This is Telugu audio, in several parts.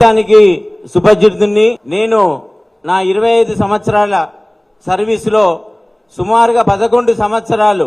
దేశానికి సుపరిచితుణ్ణి నేను నా ఇరవై ఐదు సంవత్సరాల సర్వీసులో సుమారుగా పదకొండు సంవత్సరాలు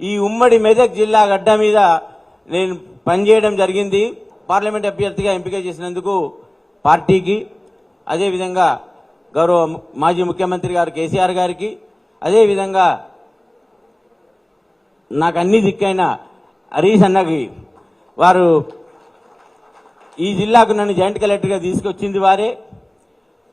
ఈ ఉమ్మడి మెదక్ జిల్లా గడ్డ మీద నేను పనిచేయడం జరిగింది. పార్లమెంట్ అభ్యర్థిగా ఎంపిక చేసినందుకు పార్టీకి అదేవిధంగా గౌరవ మాజీ ముఖ్యమంత్రి గారు కేసీఆర్ గారికి అదేవిధంగా నాకు అన్ని దిక్కైన హరీష్ అన్నకి వారు ఈ జిల్లాకు నన్ను జాయింట్ కలెక్టర్గా తీసుకొచ్చింది వారే.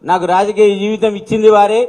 నాకు రాజకీయ జీవితం ఇచ్చింది వారే.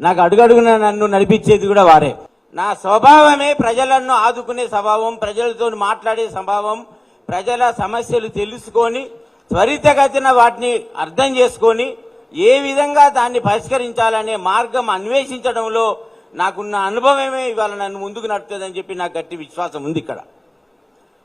నాకు అడుగడుగున నన్ను నడిపించేది కూడా వారే. నా స్వభావమే ప్రజలను ఆదుకునే స్వభావం ప్రజలతో మాట్లాడే స్వభావం ప్రజల సమస్యలు తెలుసుకొని త్వరితగతిన వాటిని అర్థం చేసుకొని ఏ విధంగా దాన్ని పరిష్కరించాలనే మార్గం అన్వేషించడంలో నాకున్న అనుభవమే ఇవాళ నన్ను ముందుకు నడుతుందని చెప్పి నాకు గట్టి విశ్వాసం ఉంది ఇక్కడ.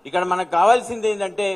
ఇక్కడ మనకు కావాల్సింది ఏంటంటే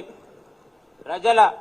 ప్రజల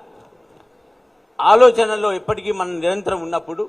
ఆలోచనలో ఎప్పటికీ మనం నిరంతరం ఉన్నప్పుడు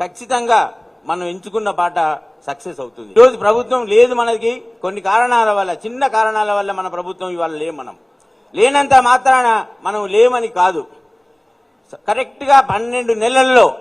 ఖచ్చితంగా మనం ఎంచుకున్న బాట సక్సెస్ అవుతుంది. ఈరోజు ప్రభుత్వం లేదు మనకి. కొన్ని కారణాల వల్ల చిన్న కారణాల వల్ల మన ప్రభుత్వం ఇవాళ లేం మనం. లేనంత మాత్రాన మనం లేమని కాదు. కరెక్ట్గా పన్నెండు నెలల్లో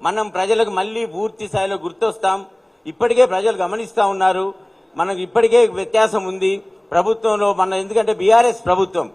మనం ప్రజలకు మళ్ళీ పూర్తి స్థాయిలో గుర్తొస్తాం. ఇప్పటికే ప్రజలు గమనిస్తా ఉన్నారు. మనకు ఇప్పటికే వ్యత్యాసం ఉంది. ప్రభుత్వంలో మన ఎందుకంటే బీఆర్ఎస్ ప్రభుత్వం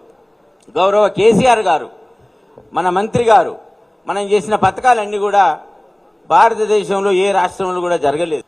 గౌరవ కేసీఆర్ గారు మన మంత్రి గారు మనం చేసిన పథకాలన్నీ కూడా భారతదేశంలో ఏ రాష్ట్రంలో కూడా జరగలేదు.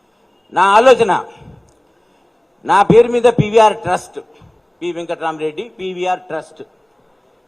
నా ఆలోచన నా పేరు మీద PVR trust P Venkataramareddy PVR trust.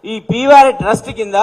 ఈ పీవీఆర్ ట్రస్ట్ కింద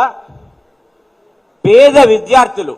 పేద విద్యార్థులు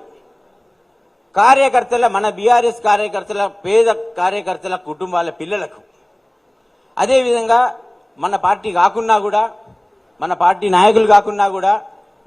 కార్యకర్తల మన బీఆర్ఎస్ కార్యకర్తల పేద కార్యకర్తల కుటుంబాల పిల్లలకు అదేవిధంగా మన పార్టీ కాకున్నా కూడా మన పార్టీ నాయకులు కాకున్నా కూడా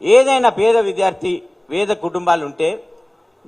ఏదైనా పేద విద్యార్థి పేద కుటుంబాలు ఉంటే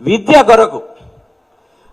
విద్య కొరకు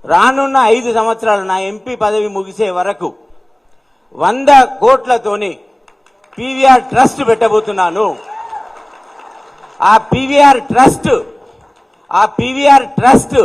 రానున్న ఐదు సంవత్సరాలు నా ఎంపీ పదవి ముగిసే వరకు వంద కోట్లతోని పీవీఆర్ ట్రస్ట్ పెట్టబోతున్నాను. ఆ పీవీఆర్ ట్రస్ట్ ఆ పీవీఆర్ ట్రస్ట్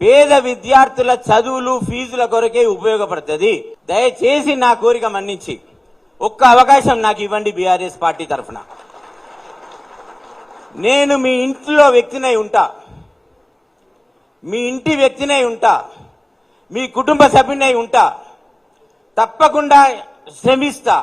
పేద విద్యార్థుల చదువులు ఫీజుల కొరకే ఉపయోగపడుతుంది. దయచేసి నా కోరిక మన్నించి. ఒక్క అవకాశం నాకు ఇవ్వండి బీఆర్ఎస్ పార్టీ తరఫున. నేను మీ ఇంట్లో వ్యక్తినై ఉంటా. మీ ఇంటి వ్యక్తినై ఉంటా. మీ కుటుంబ సభ్యునై ఉంటా. తప్పకుండా శ్రమిస్తా.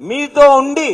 మీతో ఉండి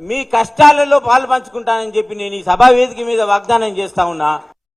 మీ కష్టాలలో పాలు పంచుకుంటానని చెప్పి నేను ఈ సభా వేదిక మీద వాగ్దానం చేస్తా ఉన్నా.